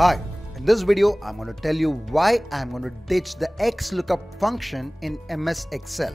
Hi, in this video I'm going to tell you why I'm going to ditch the XLOOKUP function in MS Excel.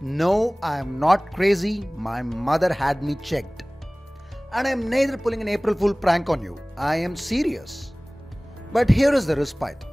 No, I am not crazy, my mother had me checked. And I'm neither pulling an April Fool prank on you, I am serious. But here is the respite.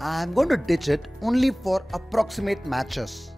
I'm going to ditch it only for approximate matches.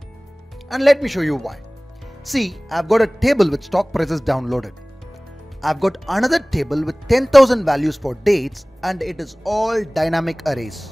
And let me show you why. See, I've got a table with stock prices downloaded. I've got another table with 10,000 values for dates and it is all dynamic arrays.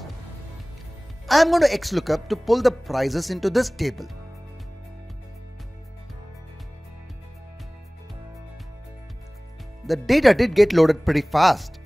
I'm going to XLOOKUP to pull the prices into this table. The data did get loaded pretty fast,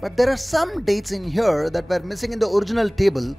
but there are some dates in here that were missing in the original table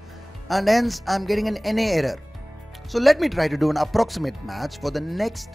and hence I'm getting an NA error. So let me try to do an approximate match for the next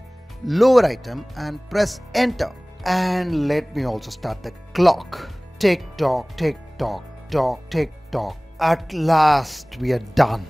lower item and press enter. And let me also start the clock. Tick tock, tick tock, tock, tick tock. At last we are done.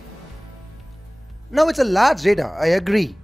Now it's a large data, I agree.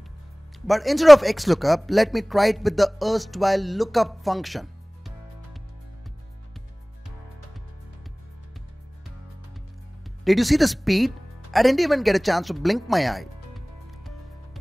But instead of XLOOKUP, let me try it with the erstwhile lookup function. Did you see the speed? I didn't even get a chance to blink my eye.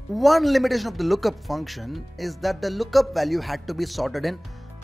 One limitation of the lookup function is that the lookup value had to be sorted in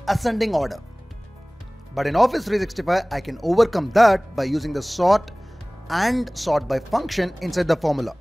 ascending order. But in Office 365, I can overcome that by using the sort and sort by function inside the formula.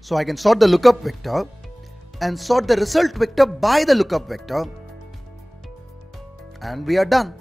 So I can sort the lookup vector and sort the result vector by the lookup vector and we are done.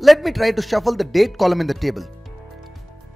Let me try to shuffle the date column in the table.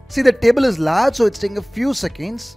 See the table is large so it's taking a few seconds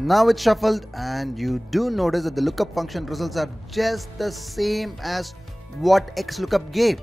Now it's shuffled and you do notice that the lookup function results are just the same as what XLOOKUP gave.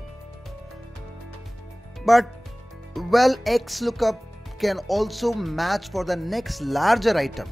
But well XLOOKUP can also match for the next larger item.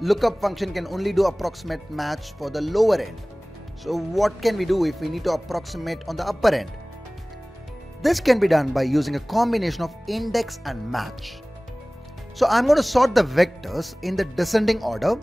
Lookup function can only do approximate match for the lower end. So what can we do if we need to approximate on the upper end? This can be done by using a combination of index and match. So I'm going to sort the vectors in the descending order.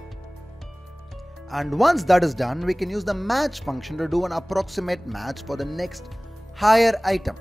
And once that is done, we can use the match function to do an approximate match for the next higher item.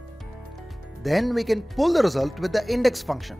Then we can pull the result with the index function.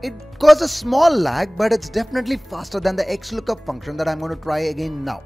It causes a small lag, but it's definitely faster than the XLOOKUP function that I'm going to try again now.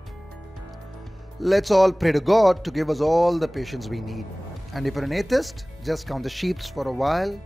Let's all pray to God to give us all the patience we need. And if you're an atheist, just count the sheeps for a while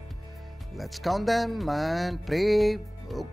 Let's count them and pray. Oh.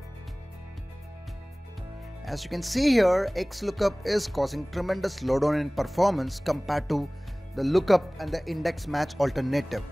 As you can see here, XLOOKUP is causing tremendous slowdown in performance compared to the lookup and the index match alternative.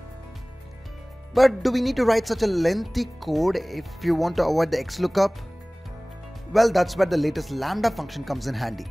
But do we need to write such a lengthy code if you want to avoid the XLOOKUP? Well, that's where the latest lambda function comes in handy.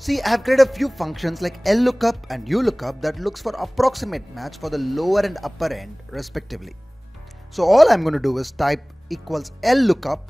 See, I have created a few functions like LLOOKUP and ULOOKUP that looks for approximate match for the lower and upper end respectively. So all I'm going to do is type equals LLOOKUP,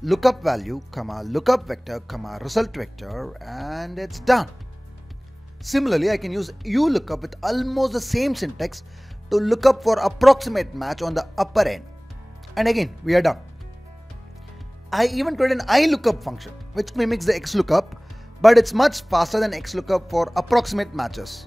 lookup value, comma, lookup vector, comma, result vector, and it's done. Similarly, I can use ULOOKUP with almost the same syntax to look up for approximate match on the upper end. And again, we are done. I even created an ILOOKUP function, which mimics the XLOOKUP but it's much faster than XLOOKUP for approximate matches.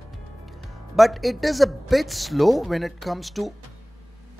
But it is a bit slow when it comes to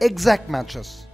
exact matches.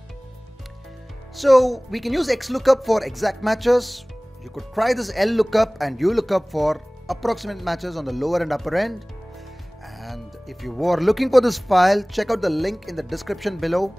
So we can use XLOOKUP for exact matches. You could try this LLOOKUP and ULOOKUP for approximate matches on the lower and upper end. And if you were looking for this file, check out the link in the description below.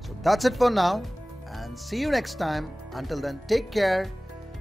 So that's it for now and see you next time. Until then, take care.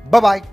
Bye bye.